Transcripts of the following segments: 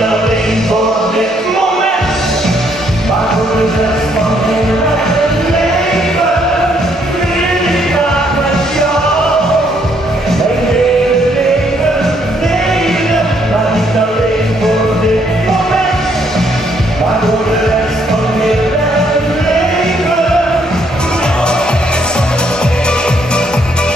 loving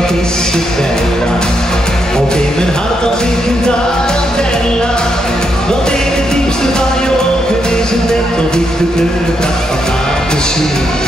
wat is je bella? Ook in mijn hart als ik een tarantella. Want in het diepste van je ogen is het net nog niet de kleurenpracht van laten zien.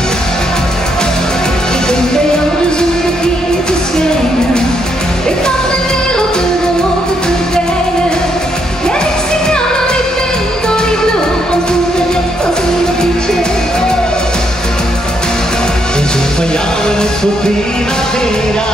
sbagliavo il suo primavera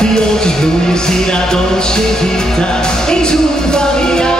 Di oggi lui si la dolce vita E giunta via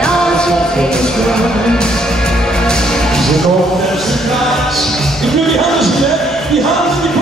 La sua festa Sono persi in faccia Il mio behind the